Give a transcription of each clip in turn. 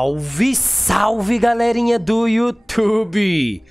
Salve, salve galerinha do YouTube!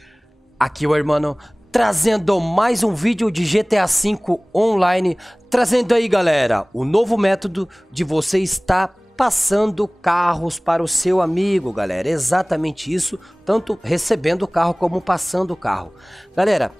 Aqui o irmão trazendo mais um vídeo de GTA V online, trazendo aí galera, o novo método de você estar passando carros para o seu amigo, galera. Exatamente isso, tanto recebendo o carro como passando o carro. Galera,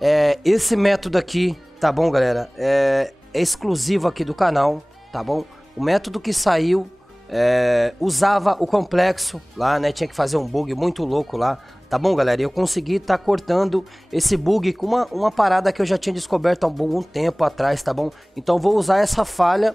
é, esse método aqui, tá bom galera, é, é exclusivo aqui do canal, tá bom? O método que saiu é, usava o complexo lá, né? Tinha que fazer um bug muito louco lá. Tá bom, galera? E eu consegui estar tá cortando esse bug com uma, uma parada que eu já tinha descoberto há um bom tempo atrás, tá bom? Então vou usar essa falha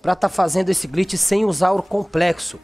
para tá fazendo esse glitch sem usar o complexo.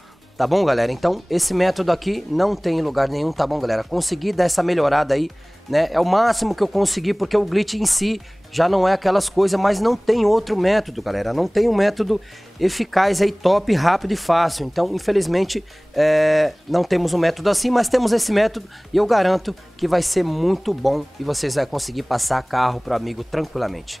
Tá bom, galera? Então, esse método aqui não tem lugar nenhum, tá bom, galera? Consegui dar essa melhorada aí, né? É o máximo que eu consegui, porque o glitch em si já não é aquelas coisas, mas não tem outro método, galera. Não tem um método eficaz aí, top, rápido e fácil. Então, infelizmente, é... não temos um método assim, mas temos esse método e eu garanto que vai ser muito bom e vocês vão conseguir passar carro pro amigo tranquilamente.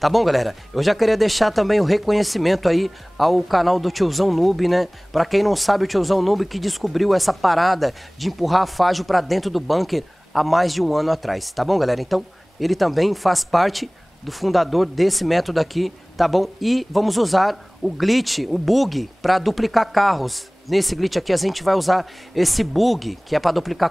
Tá bom, galera? Eu já queria deixar também o reconhecimento aí ao canal do Tiozão Noob, né? Pra quem não sabe, o Tiozão Noob que descobriu essa parada de empurrar a Fágio pra dentro do bunker há mais de um ano atrás, tá bom, galera? Então, ele também faz parte do fundador desse método aqui, tá bom? E vamos usar o glitch, o bug, para duplicar carros. Nesse glitch aqui a gente vai usar esse bug, que é para duplicar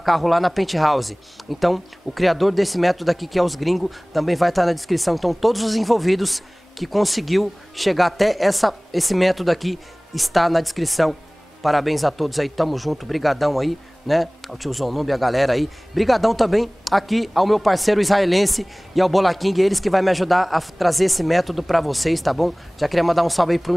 carro lá na Penthouse. Então, o criador desse método aqui, que é os gringos, também vai estar tá na descrição. Então, todos os envolvidos que conseguiu chegar até essa, esse método aqui, está na descrição. Parabéns a todos aí, tamo junto, brigadão aí né? Ao tiozão Noob, a galera aí. Brigadão também aqui ao meu parceiro israelense e ao Bola King, eles que vai me ajudar a trazer esse método pra vocês, tá bom? Já queria mandar um salve aí pro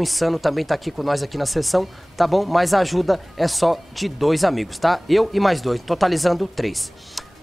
Insano, também tá aqui com nós aqui na sessão, tá bom? Mas a ajuda é só de dois amigos, tá? Eu e mais dois, totalizando três.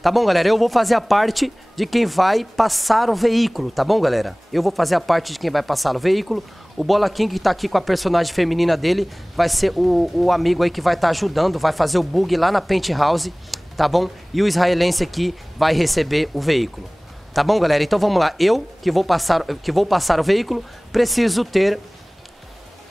Tá bom, galera? Eu vou fazer a parte de quem vai passar o veículo, tá bom, galera? Eu vou fazer a parte de quem vai passar o veículo. O Bola King que tá aqui com a personagem feminina dele vai ser o, o amigo aí que vai estar tá ajudando, vai fazer o bug lá na Penthouse, tá bom? E o israelense aqui vai receber o veículo. Tá bom, galera? Então vamos lá. Eu, que vou passar, que vou passar o veículo, preciso ter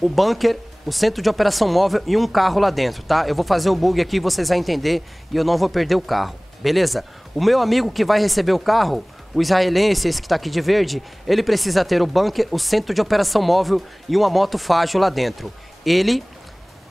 o bunker, o centro de operação móvel e um carro lá dentro, tá? Eu vou fazer o bug aqui, vocês vão entender e eu não vou perder o carro, beleza? O meu amigo que vai receber o carro o israelense, esse que está aqui de verde, ele precisa ter o bunker, o centro de operação móvel e uma moto fágil lá dentro. Ele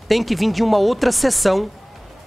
tem que vir de uma outra sessão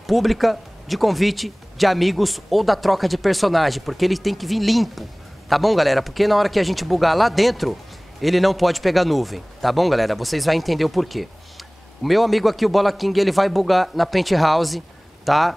pública de convite de amigos ou da troca de personagem, porque ele tem que vir limpo, tá bom, galera? Porque na hora que a gente bugar lá dentro, ele não pode pegar nuvem, tá bom, galera? Vocês vão entender o porquê. O meu amigo aqui, o Bola King, ele vai bugar na Penthouse, tá?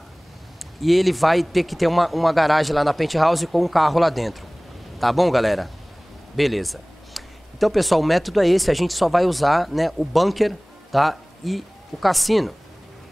E ele vai ter que ter uma, uma garagem lá na penthouse com um carro lá dentro. Tá bom, galera? Beleza. Então, pessoal, o método é esse. A gente só vai usar né, o bunker tá? e o cassino.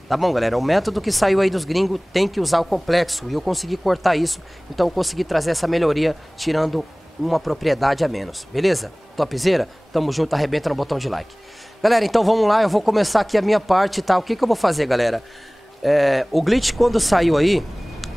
Tá bom, galera? O método que saiu aí dos gringos tem que usar o complexo. E eu consegui cortar isso. Então, eu consegui trazer essa melhoria tirando uma propriedade a menos. Beleza? Topzera? Tamo junto, arrebenta no botão de like. Galera, então vamos lá. Eu vou começar aqui a minha parte, tá? O que, que eu vou fazer, galera? É, o glitch quando saiu aí,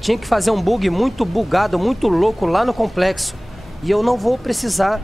tinha que fazer um bug muito bugado, muito louco lá no complexo. E eu não vou precisar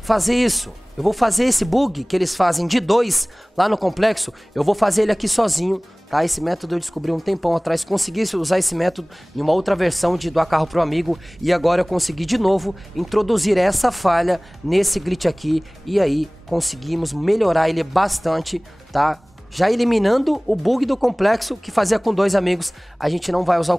fazer isso. Eu vou fazer esse bug que eles fazem de dois lá no complexo, eu vou fazer ele aqui sozinho, tá? Esse método eu descobri um tempão atrás, consegui usar esse método em uma outra versão de doar carro pro amigo e agora eu consegui de novo introduzir essa falha nesse glitch aqui e aí conseguimos melhorar ele bastante, tá? Já eliminando o bug do complexo que fazia com dois amigos. A gente não vai usar o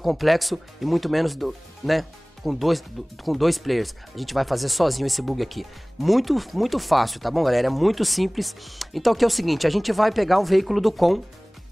complexo e muito menos do, né, com dois, do, com dois players. A gente vai fazer sozinho esse bug aqui. Muito, muito fácil, tá bom, galera? É muito simples. Então aqui é o seguinte, a gente vai pegar um veículo do com,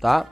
tá?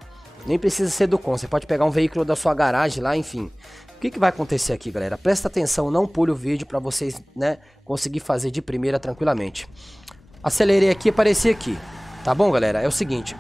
Nem precisa ser do com, você pode pegar um veículo da sua garagem lá, enfim. O que, que vai acontecer aqui, galera? Presta atenção, não pule o vídeo para vocês, né, conseguir fazer de primeira tranquilamente. Acelerei aqui, apareci aqui. Tá bom, galera? É o seguinte,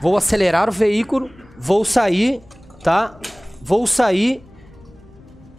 Vou acelerar o veículo, vou sair, tá? Vou sair.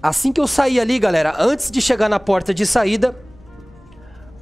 Assim que eu sair ali, galera, antes de chegar na porta de saída,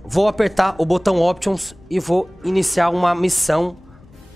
vou apertar o botão Options e vou iniciar uma missão,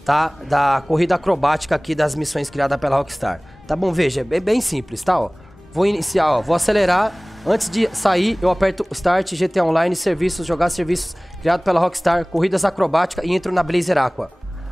tá? Da corrida acrobática aqui das missões criadas pela Rockstar. Tá bom? Veja, é bem simples, tá? Ó. Vou iniciar, ó, vou acelerar. Antes de sair, eu aperto Start, GTA Online, Serviços, Jogar Serviços, criado pela Rockstar, Corridas Acrobáticas e entro na Blazer Aqua.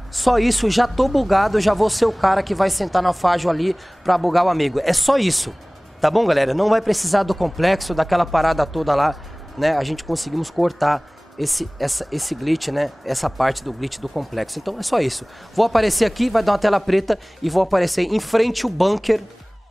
Só isso, já tô bugado, já vou ser o cara que vai sentar na Fágio ali pra bugar o amigo. É só isso. Tá bom, galera? Não vai precisar do complexo, daquela parada toda lá, né? A gente conseguimos cortar esse, essa, esse glitch, né? Essa parte do glitch do complexo. Então é só isso. Vou aparecer aqui, vai dar uma tela preta e vou aparecer em frente o bunker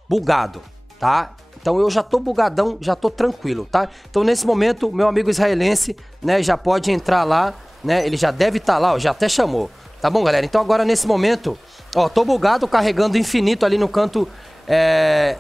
bugado, tá? Então eu já tô bugadão, já tô tranquilo, tá? Então nesse momento, meu amigo israelense, né, já pode entrar lá, né? Ele já deve estar tá lá, ó, já até chamou. Tá bom, galera? Então agora nesse momento, ó, tô bugado, carregando infinito ali no canto é,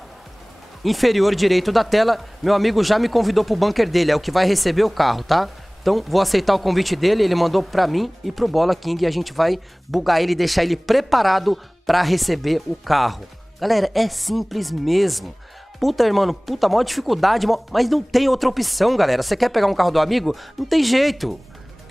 inferior direito da tela. Meu amigo já me convidou pro bunker dele, é o que vai receber o carro, tá? Então vou aceitar o convite dele, ele mandou pra mim e pro Bola King e a gente vai bugar ele e deixar ele preparado pra receber o carro. Galera, é simples mesmo. Puta, irmão, puta, maior dificuldade, mas não tem outra opção, galera. Você quer pegar um carro do amigo? Não tem jeito.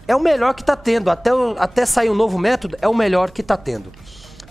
É o melhor que tá tendo. Até, até sair um novo método, é o melhor que tá tendo.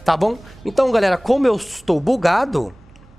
Tá bom? Então, galera, como eu estou bugado,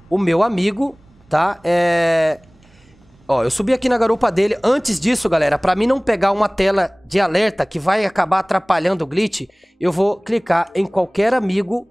o meu amigo, tá? É... Ó, eu subi aqui na garupa dele. Antes disso, galera, pra mim não pegar uma tela de alerta que vai acabar atrapalhando o glitch, eu vou clicar em qualquer amigo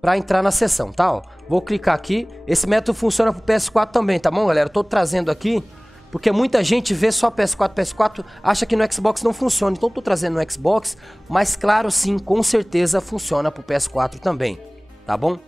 para entrar na sessão, tá? Ó, vou clicar aqui. Esse método funciona pro PS4 também, tá bom, galera? Eu tô trazendo aqui porque muita gente vê só PS4, PS4, acha que no Xbox não funciona. Então tô trazendo no Xbox, mas claro sim, com certeza funciona pro PS4 também, tá bom?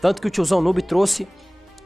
Tanto que o tiozão Noob trouxe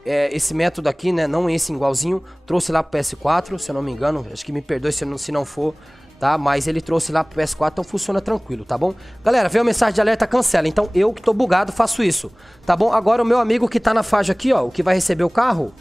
é, esse método aqui, né? Não esse igualzinho, trouxe lá pro PS4, se eu não me engano. Acho que me perdoe se não, se não for, tá? Mas ele trouxe lá pro PS4, então funciona tranquilo, tá bom? Galera, veio a mensagem de alerta, cancela. Então eu que tô bugado faço isso, tá bom? Agora o meu amigo que tá na faixa aqui, ó, o que vai receber o carro,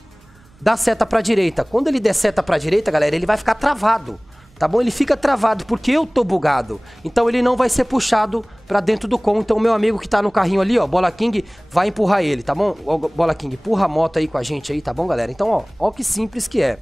dá seta pra direita. Quando ele der seta pra direita, galera, ele vai ficar travado. Tá bom? Ele fica travado porque eu tô bugado. Então ele não vai ser puxado pra dentro do com. Então o meu amigo que tá no carrinho ali, ó, Bola King, vai empurrar ele, tá bom? Ó, Bola King, empurra a moto aí com a gente aí, tá bom, galera? Então, ó, ó que simples que é.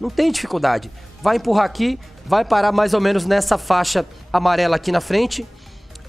Não tem dificuldade. Vai empurrar aqui, vai parar mais ou menos nessa faixa amarela aqui na frente.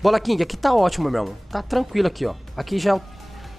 Bola King, aqui tá ótimo, meu irmão. Tá tranquilo aqui, ó. Aqui já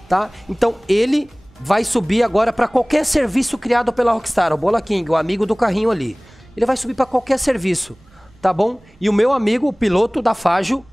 tá? Então ele vai subir agora para qualquer serviço criado pela Rockstar, o Bola King, o amigo do carrinho ali. Ele vai subir para qualquer serviço, tá bom? E o meu amigo, o piloto da Fágio,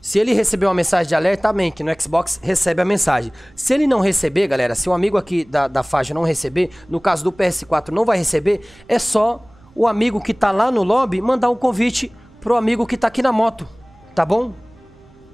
se ele receber uma mensagem de alerta, também, que no Xbox recebe a mensagem. Se ele não receber, galera, se o amigo aqui da, da Fágio não receber, no caso do PS4 não vai receber, é só o amigo que tá lá no lobby mandar um convite pro amigo que tá aqui na moto, tá bom?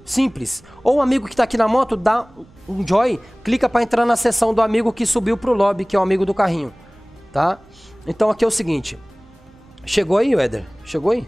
Simples. Ou o amigo que tá aqui na moto dá um joy, clica para entrar na seção do amigo que subiu pro lobby, que é o amigo do carrinho, tá? Então aqui é o seguinte. Chegou aí, Eder? Chegou aí?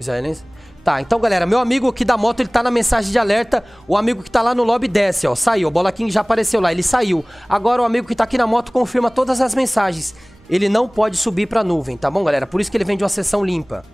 Israelense? Tá, então galera, meu amigo aqui da moto, ele tá na mensagem de alerta, o amigo que tá lá no lobby desce, ó, saiu, o Bola já apareceu lá, ele saiu. Agora o amigo que tá aqui na moto confirma todas as mensagens. Ele não pode subir pra nuvem, tá bom, galera? Por isso que ele vem de uma sessão limpa,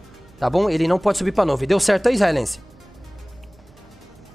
tá bom? Ele não pode subir pra nuvem. Deu certo aí, Israelense?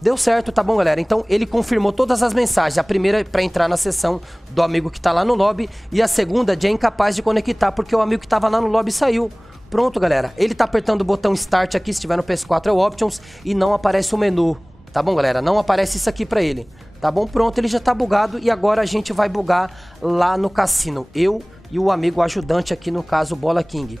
Deu certo, tá bom, galera? Então ele confirmou todas as mensagens. A primeira é para entrar na sessão do amigo que tá lá no lobby e a segunda de é incapaz de conectar porque o amigo que tava lá no lobby saiu. Pronto, galera. Ele tá apertando o botão Start aqui, se estiver no PS4 é o Options e não aparece o menu. Tá bom, galera? Não aparece isso aqui pra ele. Tá bom? Pronto, ele já tá bugado e agora a gente vai bugar lá no cassino. Eu e o amigo ajudante aqui, no caso, Bola King.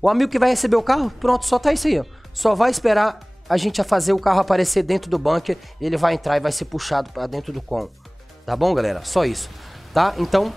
O amigo que vai receber o carro, pronto, só tá isso aí, ó. Só vai esperar a gente a fazer o carro aparecer dentro do bunker, ele vai entrar e vai ser puxado para dentro do com. Tá bom, galera? Só isso, tá? Então,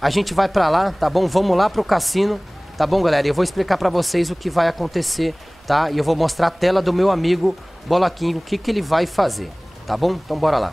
a gente vai para lá, tá bom? Vamos lá pro cassino, tá bom, galera? Eu vou explicar para vocês o que vai acontecer, tá? E eu vou mostrar a tela do meu amigo Bola King, o que que ele vai fazer, tá bom? Então bora lá.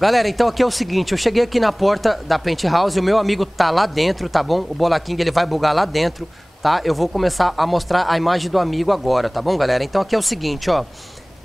Galera, então aqui é o seguinte, eu cheguei aqui na porta da Penthouse, o meu amigo tá lá dentro, tá bom? O Bola King, ele vai bugar lá dentro, tá? Eu vou começar a mostrar a imagem do amigo agora, tá bom, galera? Então aqui é o seguinte, ó.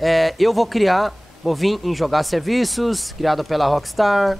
É, eu vou criar, vou vir em jogar serviços, criado pela Rockstar,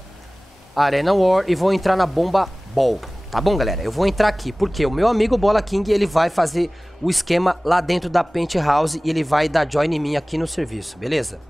Arena War, e vou entrar na Bomba Ball. Tá bom, galera? Eu vou entrar aqui, porque o meu amigo Bola King, ele vai fazer o esquema lá dentro da Penthouse e ele vai dar join em mim aqui no serviço, beleza?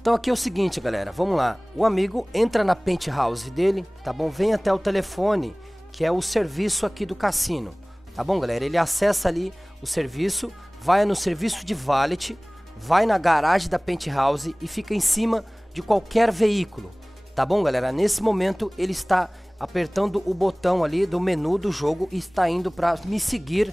Então aqui é o seguinte, galera, vamos lá. O amigo entra na Penthouse dele, tá bom? Vem até o telefone que é o serviço aqui do cassino. Tá bom, galera? Ele acessa ali o serviço, vai no serviço de valet, vai na garagem da penthouse e fica em cima de qualquer veículo. Tá bom, galera? Nesse momento ele está apertando o botão ali do menu do jogo e está indo para me seguir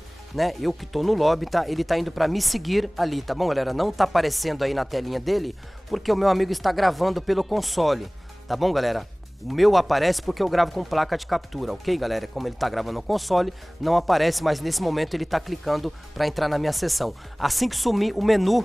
né? Eu que tô no lobby, tá? Ele tá indo pra me seguir ali, tá bom, galera? Não tá aparecendo aí na telinha dele, porque o meu amigo está gravando pelo console, tá bom, galera? O meu aparece porque eu gravo com placa de captura, ok, galera? Como ele tá gravando no console, não aparece, mas nesse momento ele tá clicando para entrar na minha sessão. Assim que sumir o menu,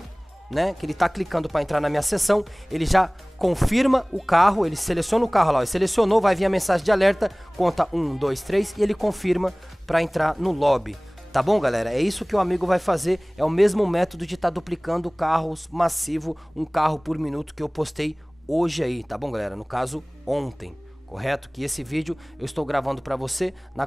né, que ele tá clicando para entrar na minha sessão, ele já confirma o carro, ele seleciona o carro lá, ele selecionou, vai vir a mensagem de alerta, conta 1, 2, 3 e ele confirma para entrar no lobby. Tá bom, galera? É isso que o amigo vai fazer. É o mesmo método de estar tá duplicando carros massivo, um carro por minuto que eu postei hoje aí, tá bom, galera? No caso, ontem, correto? Que esse vídeo eu estou gravando para você na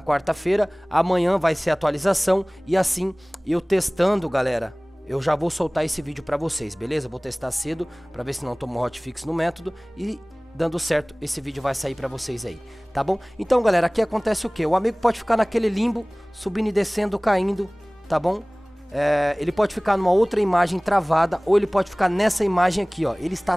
quarta-feira. Amanhã vai ser atualização e assim eu testando, galera. Eu já vou soltar esse vídeo para vocês, beleza? Vou testar cedo para ver se não tomo hotfix no método e dando certo, esse vídeo vai sair para vocês aí, tá bom? Então, galera, aqui acontece o que? O amigo pode ficar naquele limbo, subindo e descendo, caindo, tá bom? É, ele pode ficar numa outra imagem travada ou ele pode ficar nessa imagem aqui, ó. Ele está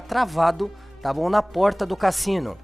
travado estavam na porta do cassino.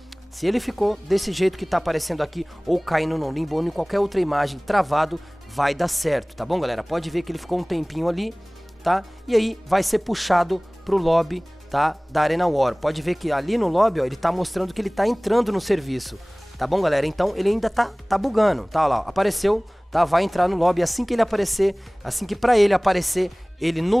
Se ele ficou desse jeito que está aparecendo aqui, ou caindo no limbo, ou em qualquer outra imagem travado, vai dar certo, tá bom, galera? Pode ver que ele ficou um tempinho ali, tá? E aí vai ser puxado pro lobby, tá? Da Arena War. Pode ver que ali no lobby, ó, ele tá mostrando que ele tá entrando no serviço, tá bom, galera? Então ele ainda tá, tá bugando, tá? Lá, apareceu, tá? Vai entrar no lobby assim que ele aparecer, assim que para ele aparecer, ele no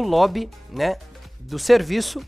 lobby, né? Do serviço,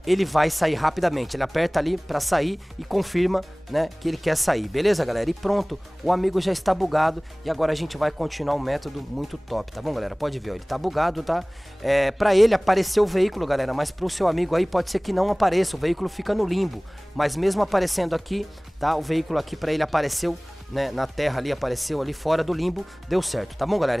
ele vai sair rapidamente. Ele aperta ali para sair e confirma, né, que ele quer sair. Beleza, galera? E pronto, o amigo já está bugado e agora a gente vai continuar um método muito top, tá bom, galera? Pode ver, ó, ele tá bugado, tá? É, para ele apareceu o veículo, galera, mas pro seu amigo aí pode ser que não apareça, o veículo fica no limbo. Mas mesmo aparecendo aqui, tá? O veículo aqui para ele apareceu né, na terra ali, apareceu ali fora do limbo, deu certo, tá bom, galera?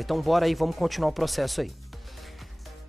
Então bora aí, vamos continuar o processo aí.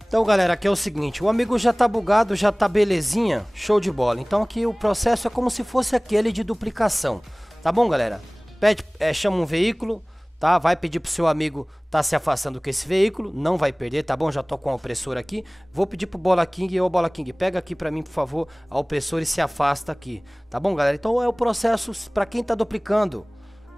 Então, galera, aqui é o seguinte, o amigo já tá bugado, já tá belezinha, show de bola. Então aqui o processo é como se fosse aquele de duplicação, tá bom, galera? Pede, é, chama um veículo, tá? Vai pedir pro seu amigo tá se afastando com esse veículo, não vai perder, tá bom? Já tô com a opressora aqui. Vou pedir pro Bola King, ô Bola King, pega aqui pra mim, por favor, a opressora e se afasta aqui, tá bom, galera? Então é o processo para quem tá duplicando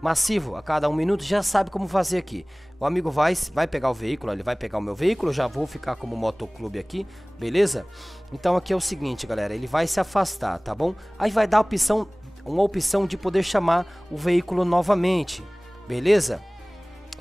massivo a cada um minuto, já sabe como fazer aqui. O amigo vai, vai pegar o veículo, ele vai pegar o meu veículo, já vou ficar como motoclube aqui, beleza? Então aqui é o seguinte, galera, ele vai se afastar, tá bom? Aí vai dar opção, uma opção de poder chamar o veículo novamente, beleza?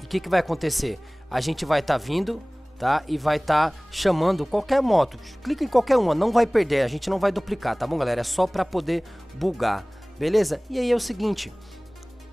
E o que, que vai acontecer? A gente vai estar tá vindo, tá? E vai estar tá chamando qualquer moto. Clica em qualquer uma, não vai perder, a gente não vai duplicar, tá bom, galera? É só para poder bugar, beleza? E aí é o seguinte,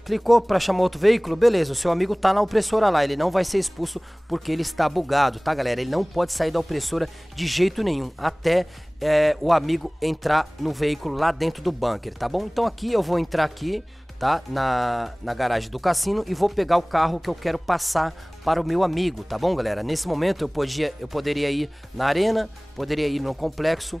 Clicou para chamar outro veículo? Beleza, o seu amigo tá na opressora lá, ele não vai ser expulso porque ele está bugado, tá galera? Ele não pode sair da opressora de jeito nenhum, até é, o amigo entrar no veículo lá dentro do bunker, tá bom? Então aqui eu vou entrar aqui, tá? Na, na garagem do cassino e vou pegar o carro que eu quero passar para o meu amigo, tá bom galera? Nesse momento eu, podia, eu poderia ir na arena, poderia ir no complexo,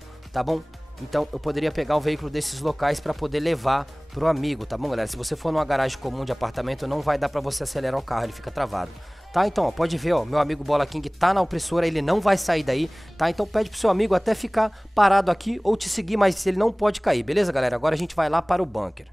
tá bom? Então eu poderia pegar um veículo desses locais para poder levar pro amigo, tá bom, galera? Se você for numa garagem comum de apartamento, não vai dar para você acelerar o carro, ele fica travado. Tá, então, ó, pode ver, ó, meu amigo Bola King tá na opressora, ele não vai sair daí, tá? Então pede pro seu amigo até ficar parado aqui ou te seguir, mas ele não pode cair, beleza, galera? Agora a gente vai lá para o bunker.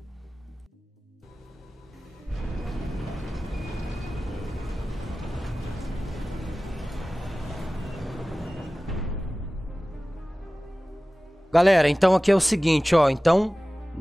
Galera, então aqui é o seguinte, ó, então,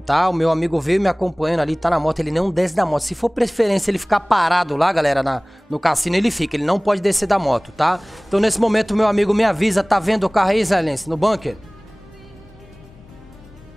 tá, o meu amigo veio me acompanhando ali, tá na moto, ele não desce da moto. Se for preferência ele ficar parado lá, galera, na, no cassino, ele fica, ele não pode descer da moto, tá? Então nesse momento o meu amigo me avisa, tá vendo o carro aí, Zelense, no bunker?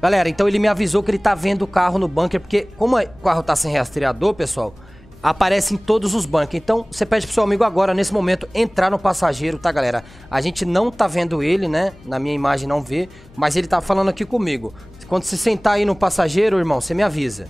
Galera, então ele me avisou que ele tá vendo o carro no bunker, porque como o carro tá sem rastreador, pessoal, aparece em todos os bancos. Então, você pede pro seu amigo agora, nesse momento, entrar no passageiro, tá, galera? A gente não tá vendo ele, né? Na minha imagem não vê, mas ele tá falando aqui comigo. Quando você sentar aí no passageiro, irmão, você me avisa.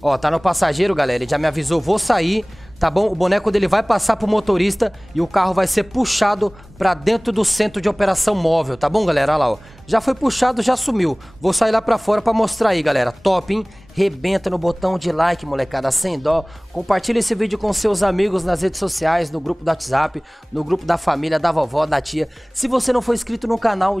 Ó, tá no passageiro, galera. Ele já me avisou, vou sair tá bom? O boneco dele vai passar pro motorista e o carro vai ser puxado pra dentro do centro de operação móvel, tá bom, galera? Olha lá, ó. Já foi puxado, já sumiu. Vou sair lá pra fora pra mostrar aí, galera. Top, hein? Rebenta no botão de like, molecada, sem dó. Compartilha esse vídeo com seus amigos nas redes sociais, no grupo do WhatsApp, no grupo da família, da vovó, da tia. Se você não for inscrito no canal,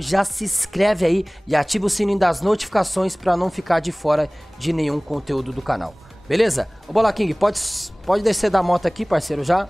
já se inscreve aí e ativa o sininho das notificações pra não ficar de fora de nenhum conteúdo do canal. Beleza? Ô Bola King, pode, pode descer da moto aqui, parceiro, já.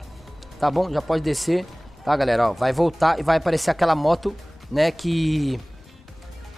Tá bom? Já pode descer. Tá, galera? Ó, vai voltar e vai aparecer aquela moto, né, que...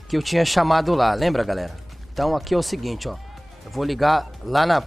Que eu tinha chamado lá. Lembra, galera? Então aqui é o seguinte, ó. Eu vou ligar lá na...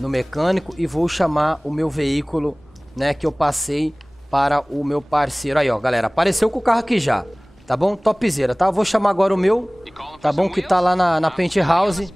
No mecânico e vou chamar o meu veículo, né, que eu passei para o meu parceiro. Aí, ó, galera. Apareceu com o carro aqui já. Tá bom? Topzera, tá? Vou chamar agora o meu. Tá bom? Que tá lá na, na Penthouse.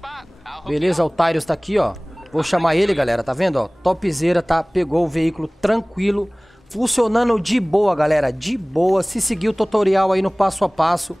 Beleza? O Tyros tá aqui, ó. Vou chamar ele, galera. Tá vendo, ó? Topzera, tá? Pegou o veículo tranquilo. Funcionando de boa, galera. De boa. Se seguir o tutorial aí no passo a passo,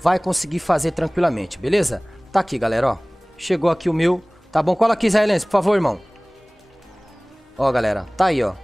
vai conseguir fazer tranquilamente, beleza? Tá aqui, galera, ó. Chegou aqui o meu. Tá bom? Cola aqui, Israelense, por favor, irmão. Ó, galera. Tá aí, ó.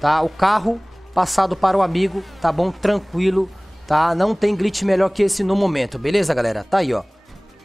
Tá? O carro passado para o amigo. Tá bom? Tranquilo tá? Não tem glitch melhor que esse no momento, beleza, galera? Tá aí, ó.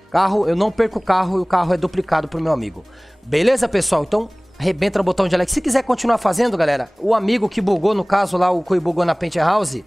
Carro, eu não perco o carro e o carro é duplicado pro meu amigo. Beleza, pessoal? Então, arrebenta no botão de like. Se quiser continuar fazendo, galera, o amigo que bugou, no caso lá, o que bugou na Penthouse,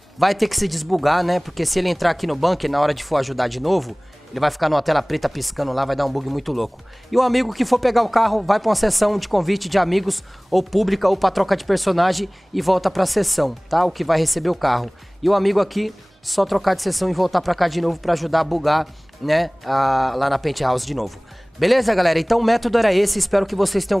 vai ter que se desbugar, né? Porque se ele entrar aqui no bunker na hora de for ajudar de novo, ele vai ficar numa tela preta piscando lá, vai dar um bug muito louco. E o amigo que for pegar o carro, vai pra uma sessão de convite de amigos, ou pública, ou pra troca de personagem, e volta pra sessão, tá? O que vai receber o carro. E o amigo aqui, só trocar de sessão e voltar para cá de novo para ajudar a bugar, né, a, lá na Penthouse de novo. Beleza, galera? Então o método era esse, espero que vocês tenham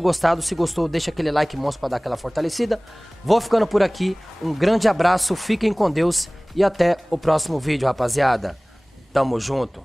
gostado. Se gostou, deixa aquele like monstro para dar aquela fortalecida. Vou ficando por aqui, um grande abraço, fiquem com Deus e até o próximo vídeo, rapaziada. Tamo junto!